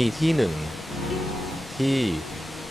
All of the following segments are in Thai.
มีที่หนึ่งที่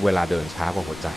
เวลาเดินช้ากว่าหัวใจ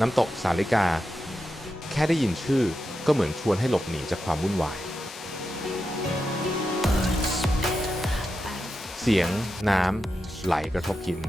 น้ำตกสาลิกา แค่ได้ยินชื่อก็เหมือนชวนให้หลบหนีจากความวุ่นวาย เสียงน้ำไหลกระทบหิน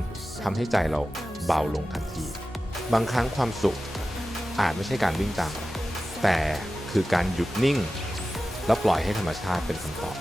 ทำให้ใจเราเบาลงทันที บางครั้งความสุขอาจไม่ใช่การวิ่งตาม แต่คือการหยุดนิ่ง แล้วปล่อยให้ธรรมชาติเป็นคำตอบ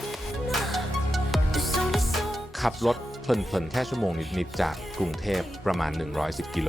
ขับรถ เพลินๆ แค่ชั่วโมงนิดๆ จากกรุงเทพประมาณ 110 กิโล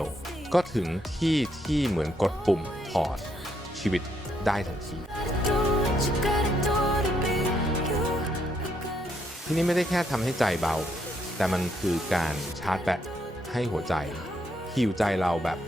ก็ถึงที่ที่เหมือนกดปุ่มพอดชีวิตได้ทันที ที่นี่ไม่ได้แค่ทำให้ใจเบา แต่มันคือการชาร์จแบตให้หัวใจฮิวใจเราแบบ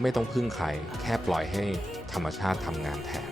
ไม่ต้องพึ่งใคร แค่ปล่อยให้ธรรมชาติทำงานแทน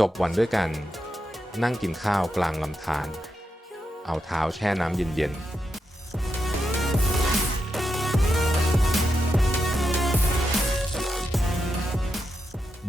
จบวันด้วยกัน นั่งกินข้าวกลางลำธารเอาเท้าแช่น้ำเย็นๆ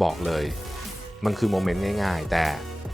บอกเลย มันคือโมเมนต์ง่ายๆ แต่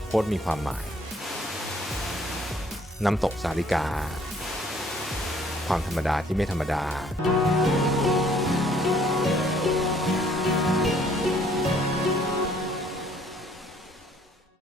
โคตรมีความหมาย น้ำตกสาลิกา ความธรรมดาที่ไม่ธรรมดา